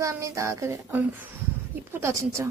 감사합니다. 그래. 어휴, 이쁘다, 진짜.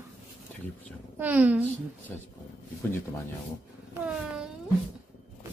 되게 이쁘죠? 응. 진짜 이뻐요. 이쁜 짓도 많이 하고. 음.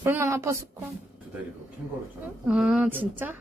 얼마나 아팠을까? 두 다리로 캥거루처럼. 아, 진짜?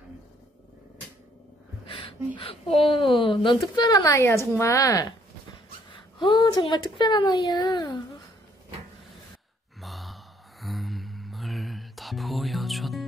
오, 넌 특별한 아이야, 정말. 어, 정말 특별한 아이야. 마음을 다 보여줬던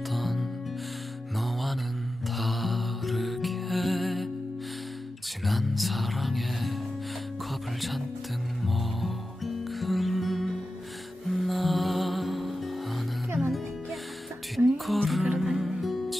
걸음질만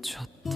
쳤다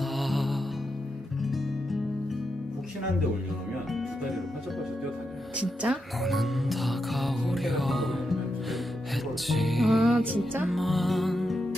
푹신한데 올려놓으면 두 다리로 펄쩍펄쩍 뛰어다녀요. 진짜? 너는 다가오려 했지 아, 진짜? 만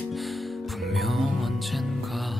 분명 언젠가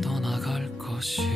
떠나갈 것이라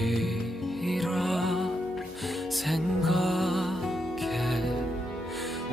생각해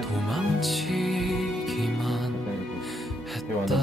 도망치기만 했다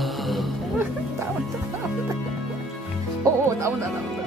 오, 오, 나온다, 나온다.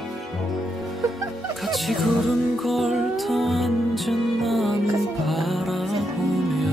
같이 구름 걸터 앉은 나는 바라보며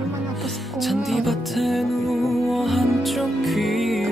얼마나? 잔디밭에 누워 한쪽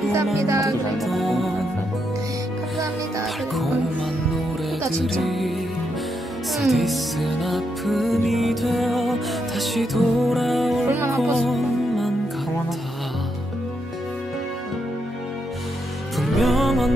감사합니다. 듣던 감사합니다. 달콤한 진짜. 노래들이 스디쓴 아픔이 되어 다시 돌아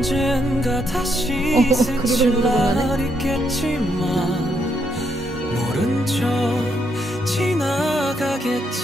언젠가 다시 어, 스칠 그러고 그러네. 날 있겠지만 모른 척 지나가겠지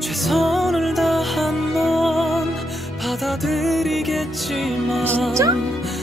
최선을 다한 넌 받아들이겠지만 진짜?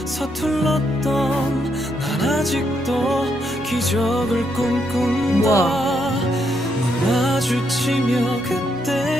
서툴렀던 난 아직도 기적을 꿈꾼다 마주치며 그땐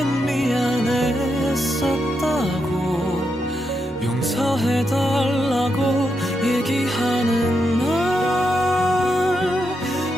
해달라고 얘기하는 날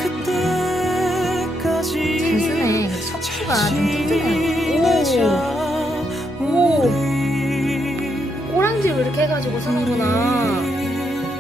그때까지 잘 쓰네. 척추가 좀 튼튼해. 지내자 오. 우리 꼬랑지로 이렇게 해가지고 서는구나.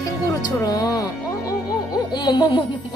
캥거루처럼. 어, 어, 어, 어, 어머머머머머.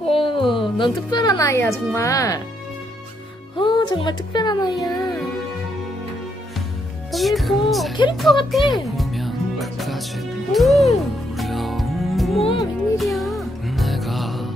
오, 넌 특별한 아이야, 정말. 어, 정말 특별한 아이야. 예뻐. 캐릭터 같아. 보면 끝까지 오, 어머, 웬일이야. 내가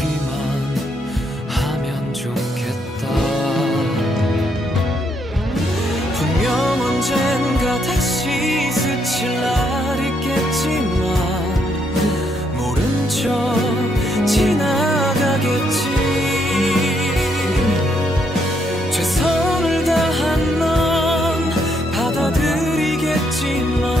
받아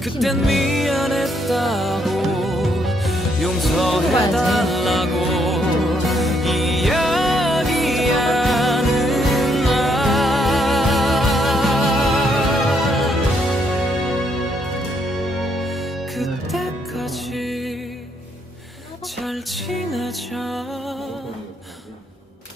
그땐 미안했다고 용서해달라고 이야기하는 날. 그때까지 잘 지내자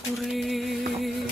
우리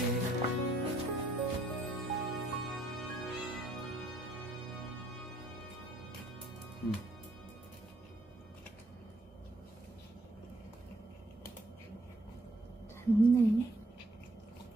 재밌네.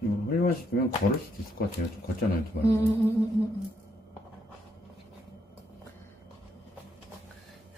이거 훌륭하시면 걸을 수도 있을 것 같아요. 좀 걷잖아요, 두 발. 음, 음, 음, 음, 음.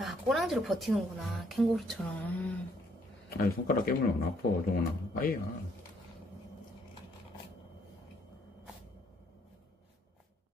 야, 꼬랑지로 버티는구나. 캥거루처럼. 아니, 손가락 깨물면 아파, 정원아. 아이야.